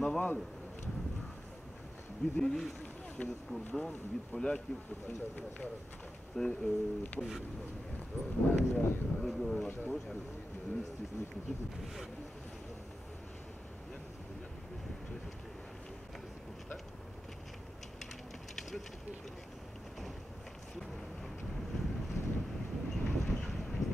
навали відріз через кордон від поляків. Це, е, мерія виділила кошти 200 з лишнім тисяч.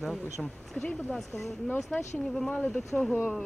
Да, пишемо. Скажіть, будь ласка, на оснащенні ви мали до цього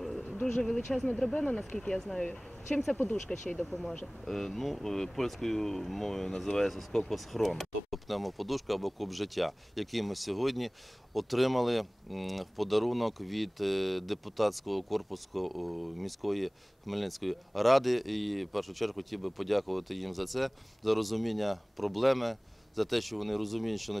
дуже величезну драбину, наскільки я знаю. Чим ця подушка ще й допоможе? Е, Ну, е, польською мовою називається скокосхрон, тобто пневмоподушка або куб життя, який ми сьогодні отримали в подарунок від е, депутатського корпусу міської Хмельницької ради. І в першу чергу хотів би подякувати їм за це, за розуміння проблеми, за те, що вони розуміють, що на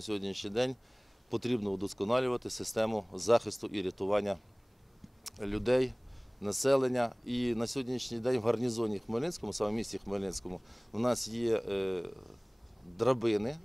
сьогоднішній день потрібно удосконалювати систему захисту і рятування людей населення. І на сьогоднішній день в гарнізоні Хмельницькому, саме в місті Хмельницькому, у нас є е, драбини,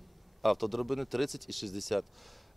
автодрабини 30 і 60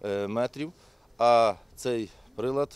е, метрів. А цей прилад,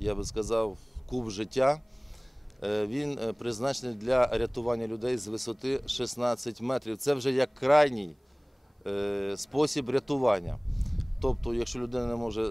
я би сказав, куб життя. е, Він призначений для рятування людей з висоти 16 метрів. Це вже як крайній спосіб рятування. Тобто, якщо людина не може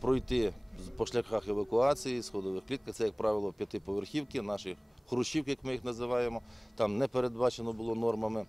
пройти по шляхах евакуації, сходових клітках, це, як правило, п'ятиповерхівки, наші хрущівки, як ми їх називаємо, там не передбачено було нормами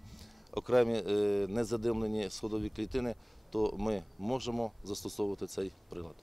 окремі е, незадимлені сходові клітини, то ми можемо застосовувати цей прилад.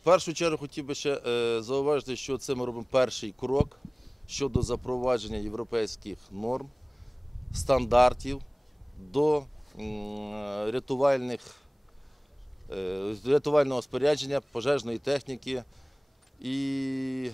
В першу чергу хотів би ще е, зауважити, що це ми робимо перший крок щодо запровадження європейських норм, стандартів до рятувальних, е, рятувального спорядження, пожежної техніки. І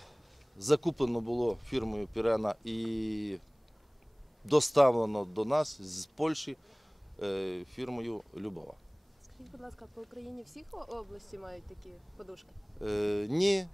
закуплено було фірмою Пірена і доставлено до нас з Польщі е, фірмою Любова. Скажіть, будь ласка, по Україні всіх області мають такі подушки? Е, ні.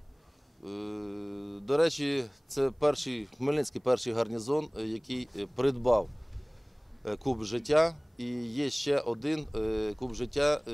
До речі, це перший Хмельницький перший гарнізон, який придбав куб життя. І є ще один е, куб життя е,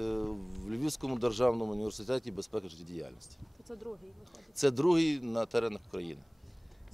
в Львівському державному університеті безпеки життєдіяльності. Це другий виходить. Це другий на теренах України.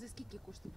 За скільки коштує?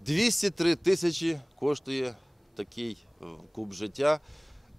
203 тисячі коштує такий е, куб життя.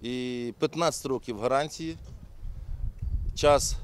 І 15 років гарантії. Час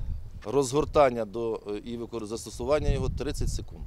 розгортання до е, і застосування його 30 секунд.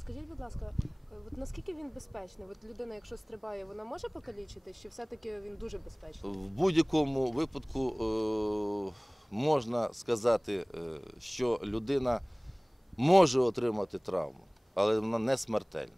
Скажіть, будь ласка, е, от наскільки він безпечний? От людина, якщо стрибає, вона може покалічити, чи все-таки він дуже безпечний? В будь-якому випадку е, можна сказати, е, що людина може отримати травму, але вона не смертельна.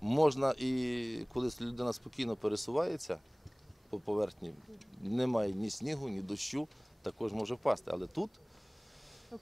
Можна і коли людина спокійно пересувається по поверхні, немає ні снігу, ні дощу, також може впасти. Але тут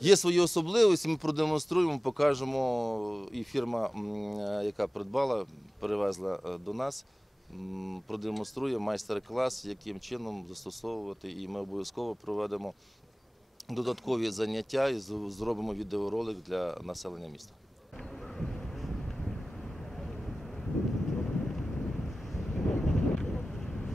є свої особливості, ми продемонструємо, покажемо. І фірма, е, яка придбала, перевезла е, до нас, продемонструє майстер-клас, яким чином застосовувати, і ми обов'язково проведемо додаткові заняття і зробимо відеоролик для населення міста.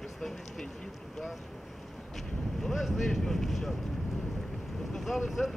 Представники їдуть, так. Давай знаєш, що Сказали все.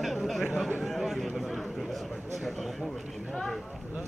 Thank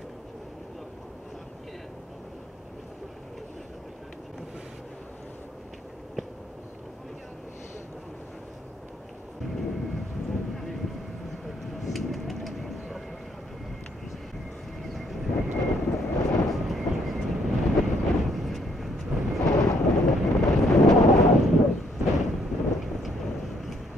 you.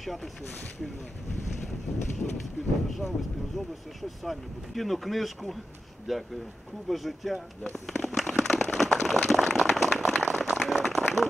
Включатися спільно спільно з державою, спільно з областю, щось самі будемо. Кину книжку, Дякую. Куба життя. Дякую. Е, Ну,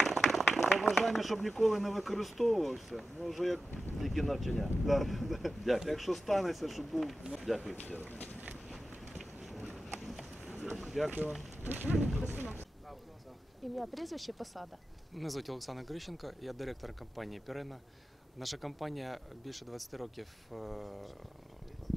по побажанню, щоб ніколи не використовувався, ну вже як Тільки навчання. да, да, да. Дякую. якщо станеться, щоб був. Дякую. Дякую вам. Ім'я, прізвище, посада. Мене звуть Олександр Грищенко, я директор компанії Пірена. Наша компанія більше 20 років е,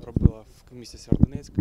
робила в місті Сєвєродонецьк.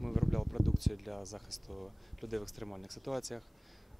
Ми виробляли продукцію для захисту людей в екстремальних ситуаціях.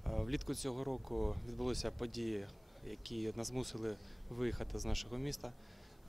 Е, Влітку цього року відбулися події, які нас змусили виїхати з нашого міста.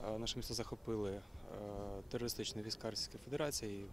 Е, Наше місто захопили терористичні війська Російської Федерації.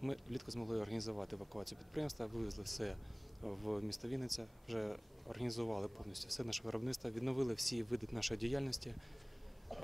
Ми влітку змогли організувати евакуацію підприємства, вивезли все в місто Вінниця, вже організували повністю все наше виробництво, відновили всі види нашої діяльності.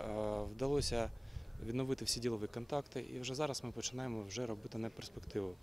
Е, Вдалося відновити всі ділові контакти, і вже зараз ми починаємо вже робити на перспективу.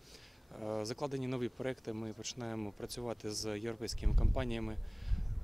Е, Закладені нові проекти. Ми починаємо працювати з європейськими компаніями.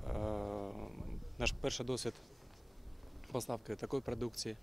Е, Наш перший досвід поставки такої продукції.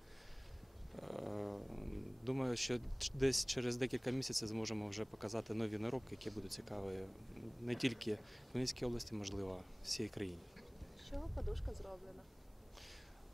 Думаю, що десь через декілька місяців зможемо вже показати нові наробки, які будуть цікаві не тільки в Хмельницькій області, можливо, всій країні. З чого подушка зроблена?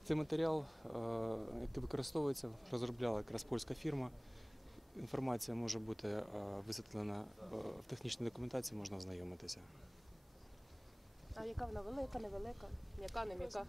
Цей матеріал, е, який використовується, розробляла якраз польська фірма. Інформація може бути е, висвітлена е, в технічній документації, можна ознайомитися. А яка вона велика, невелика? М'яка, не м'яка?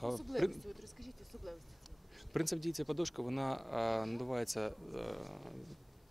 Особливості, от розкажіть особливості. Принцип дії цієї подушки вона надувається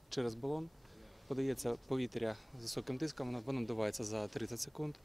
через балон, подається повітря з високим тиском, вона- воно надувається за 30 секунд.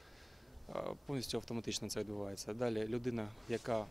Е, Повністю автоматично це відбувається. Далі людина, яка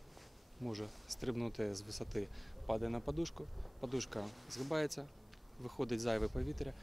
може стрибнути з висоти, падає на подушку, подушка згибається, виходить зайве повітря.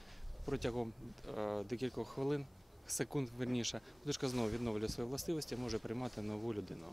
Протягом е, декількох хвилин, секунд верніше, подушка знову відновлює свої властивості, може приймати нову людину.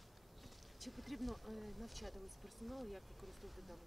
Чи потрібно е, навчати персоналу, як використовувати дану?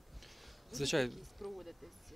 Звичайно. проводитись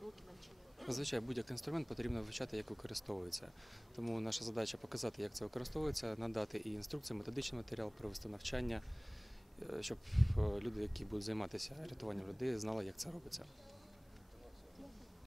е, уроки навчання? Звичайно, будь-який інструмент потрібно вивчати, як використовується. Тому наша задача показати, як це використовується, надати і інструкції, методичний матеріал, провести навчання, е, щоб е, люди, які будуть займатися рятуванням людей, знали, як це робиться.